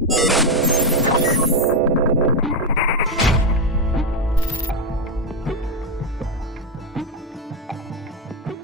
Thank you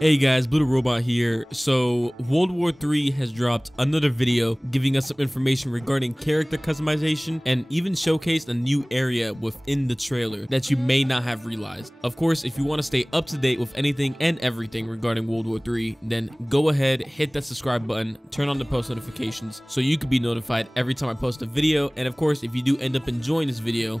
Hey guys, Blue Robot here. So, World War 3 has dropped another video giving us some information regarding character customization and even showcased a new area within the trailer that you may not have realized. Of course, if you want to stay up to date with anything and everything regarding World War 3, then go ahead, hit that subscribe button, turn on the post notifications so you can be notified every time I post a video. And of course, if you do end up enjoying this video,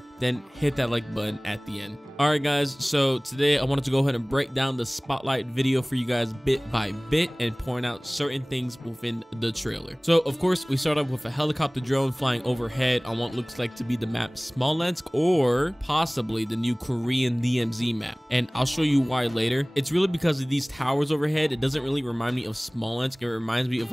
then hit that like button at the end. Alright guys, so today I wanted to go ahead and break down the spotlight video for you guys bit by bit and point out certain things within the trailer. So of course we start off with a helicopter drone flying overhead on what looks like to be the map Smolensk or possibly the new Korean DMZ map. And I'll show you why later. It's really because of these towers overhead. It doesn't really remind me of Smolensk. It reminds me of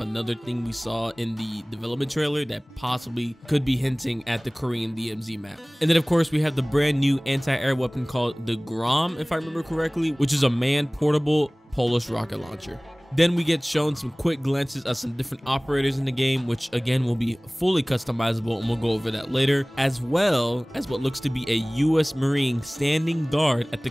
another thing we saw in the development trailer that possibly could be hinting at the Korean DMZ map. And then of course we have the brand new anti-air weapon called called the Grom, if I remember correctly, which is a man portable Polish rocket launcher. Then we get shown some quick glances at some different operators in the game, which again will be fully customizable and we'll go over that later, as well as what looks to be a US Marine standing guard at the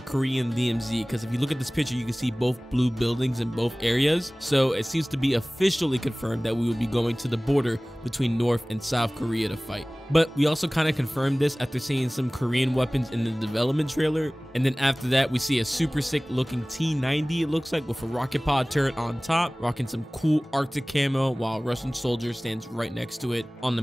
Korean DMZ. Because if you look at this picture, you can see both blue buildings in both areas. So it seems to be officially confirmed that we will be going to the border between North and South Korea to fight. But we also kind of confirmed this after seeing some Korean weapons in the development trailer. And then after that, we see a super sick looking T-90, it looks like, with a rocket pod turret on top, rocking some cool Arctic camo while Russian soldier stands right next to it on the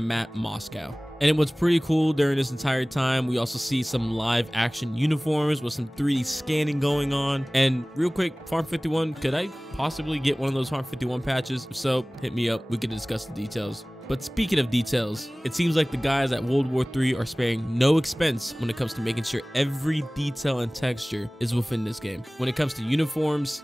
map Moscow. And it was pretty cool during this entire time. We also see some live action uniforms with some 3D scanning going on. And real quick, Farm 51, could I possibly get one of those Farm 51 patches? If so, hit me up. We can discuss the details. But speaking of details, it seems like the guys at World War III are sparing no expense when it comes to making sure every detail and texture is within this game. When it comes to uniforms,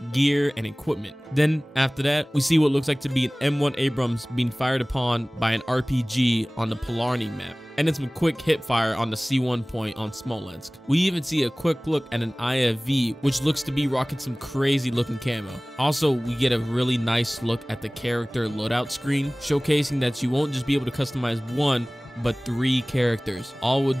gear, and equipment. Then after that, we see what looks like to be an M1 Abrams being fired upon by an RPG on the Polyarny map and then some quick hip fire on the C1 point on Smolensk. We even see a quick look at an IFV, which looks to be rocking some crazy looking camo. Also, we get a really nice look at the character loadout screen, showcasing that you won't just be able to customize one, but three characters, all with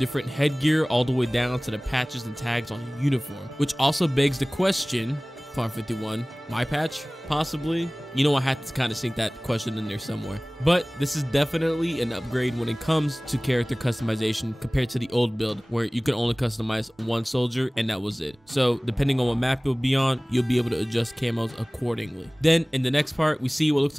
different headgear all the way down to the patches and tags on uniform. Which also begs the question, Farm 51, my patch? Possibly. You know, I had to kind of sink that question in there somewhere. But this is definitely an upgrade when it comes to character customization compared to the old build where you could only customize one soldier and that was it. So depending on what map you'll be on, you'll be able to adjust camos accordingly. Then in the next part, we see what looks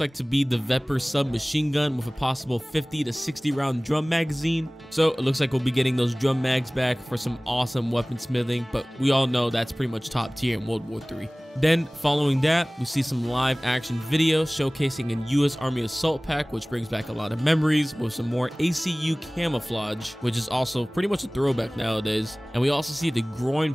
like to be the Vepr submachine gun with a possible 50 to 60 round drum magazine. So it looks like we'll be getting those drum mags back for some awesome weapon smithing, but we all know that's pretty much top tier in World War 3. Then following that, we see some live action video showcasing an US Army assault pack, which brings back a lot of memories with some more ACU camouflage, which is also pretty much a throwback nowadays. And we also see the groin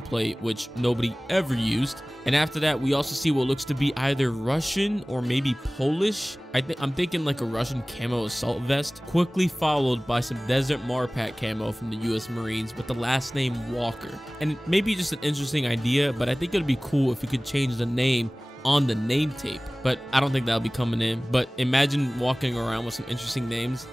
plate, which nobody ever used. And after that, we also see what looks to be either Russian or maybe Polish. I think I'm thinking like a Russian camo assault vest, quickly followed by some Desert Marpat camo from the US Marines with the last name Walker. And maybe just an interesting idea, but I think it'd be cool if you could change the name on the name tape, but I don't think that'll be coming in. But imagine walking around with some interesting names.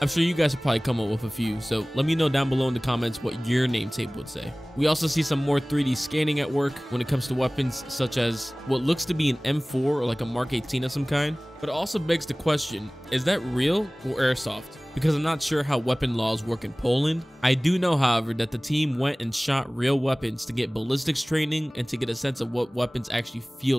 I'm sure you guys have probably come up with a few, so let me know down below in the comments what your name tape would say. We also see some more 3D scanning at work when it comes to weapons, such as what looks to be an M4 or like a Mark 18 of some kind. But it also begs the question, is that real or airsoft? Because I'm not sure how weapon laws work in Poland. I do know, however, that the team went and shot real weapons to get ballistics training and to get a sense of what weapons actually feel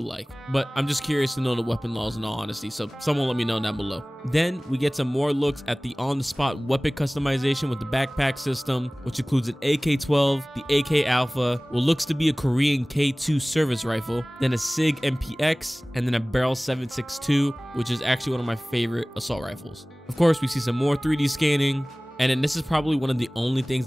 like. But I'm just curious to know the weapon laws in all honesty, so someone let me know down below. Then we get some more looks at the on-the-spot weapon customization with the backpack system, which includes an AK-12, the AK Alpha, what looks to be a Korean K2 service rifle, then a SIG MPX, and then a Beryl 762, which is actually one of my favorite assault rifles. Of course, we see some more 3D scanning, and then this is probably one of the only things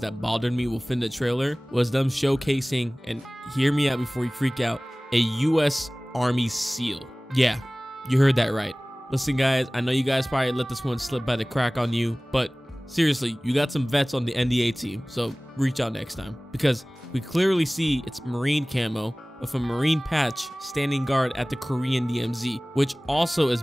that bothered me within the trailer was them showcasing, and hear me out before you freak out, a US Army SEAL. Yeah, you heard that right. Listen guys, I know you guys probably let this one slip by the crack on you, but seriously, you got some vets on the NDA team, so reach out next time. Because we clearly see it's Marine camo with a Marine patch standing guard at the Korean DMZ, which also is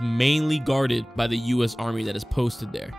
mainly guarded by the US Army that is posted there.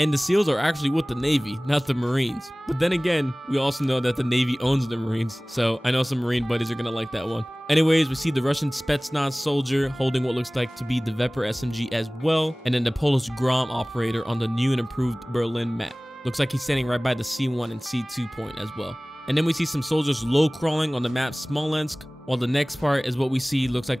And the SEALs are actually with the Navy, not the Marines. But then again, we also know that the Navy owns the Marines, so I know some Marine buddies are gonna like that one. Anyways, we see the Russian Spetsnaz soldier holding what looks like to be the Vepr SMG as well, and then the Polish Grom operator on the new and improved Berlin map. Looks like he's standing right by the C1 and C2 point as well. And then we see some soldiers low crawling on the map Smolensk, while the next part is what we see looks like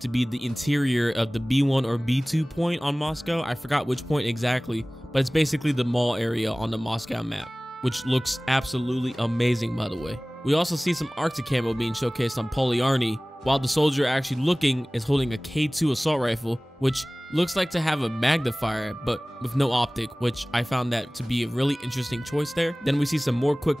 to be the interior of the B1 or B2 point on Moscow. I forgot which point exactly, but it's basically the mall area on the Moscow map, which looks absolutely amazing by the way. We also see some Arctic camo being showcased on Polyarny, while the soldier actually looking is holding a K2 assault rifle, which looks like to have a magnifier, but with no optic, which I found that to be a really interesting choice there. Then we see some more quick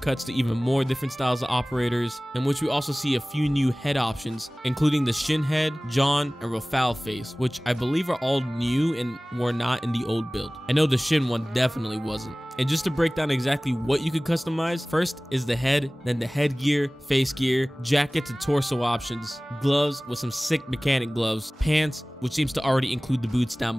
cuts to even more different styles of operators, in which we also see a few new head options, including the Shin head, John, and Rafale face, which I believe are all new and were not in the old build. I know the Shin one definitely wasn't. And just to break down exactly what you could customize, first is the head, then the headgear, face gear, jacket to torso options, gloves with some sick mechanic gloves, pants, which seems to already include the boots down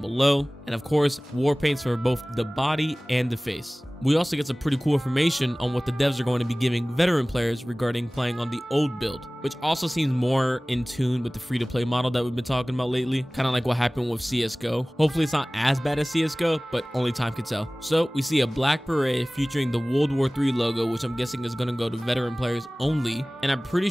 below, and of course, war paints for both the body and the face. We also get some pretty cool information on what the devs are going to be giving veteran players regarding playing on the old build, which also seems more in tune with the free-to-play model that we've been talking about lately, kind of like what happened with CSGO. Hopefully it's not as bad as CSGO, but only time can tell. So we see a black beret featuring the World War III logo, which I'm guessing is going to go to veteran players only, and I'm pretty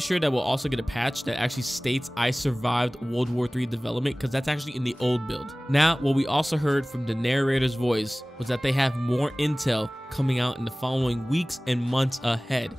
sure that we'll also get a patch that actually states I survived World War III development, because that's actually in the old build. Now, what we also heard from the narrator's voice was that they have more intel coming out in the following weeks and months ahead.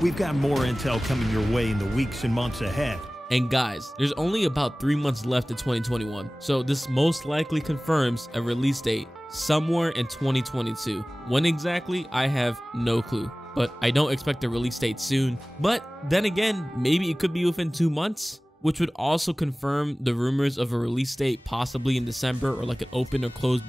We've got more intel coming your way in the weeks and months ahead. And guys, there's only about three months left in 2021, so this most likely confirms a release date somewhere in 2022. When exactly, I have no clue, but I don't expect a release date soon. But then again, maybe it could be within two months, which would also confirm the rumors of a release date possibly in December or like an open or closed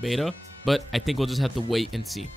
beta. But I think we'll just have to wait and see.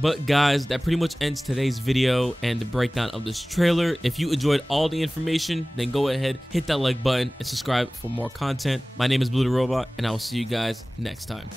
But guys, that pretty much ends today's video and the breakdown of this trailer. If you enjoyed all the information, then go ahead, hit that like button, and subscribe for more content. My name is Blue the Robot, and I will see you guys next time.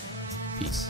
Peace.